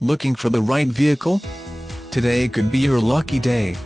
Looking for the right vehicle? Today could be your lucky day.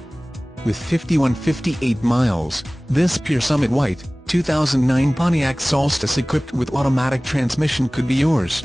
With 5158 miles, this Pure Summit White, 2009 Pontiac Solstice equipped with automatic transmission could be yours.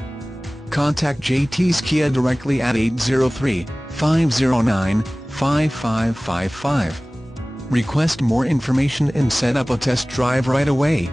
Contact JT's Kia directly at 803-509-5555. Request more information and set up a test drive right away.